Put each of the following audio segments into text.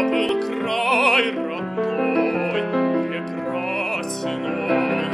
меня был край родной, прекрасен он,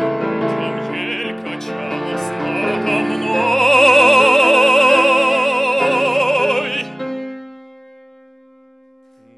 тем ель качалась надо мной.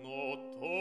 Но то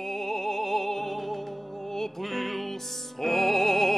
был сон.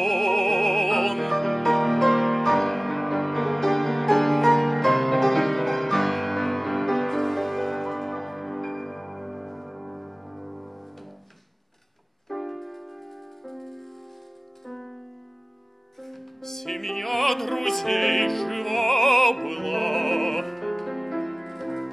Семья друзей жива была,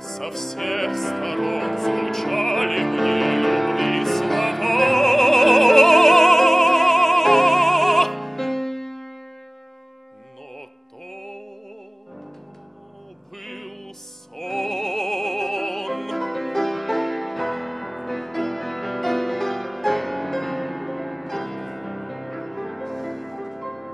Со всех сторон звучали мне любви слова. Но то был сон.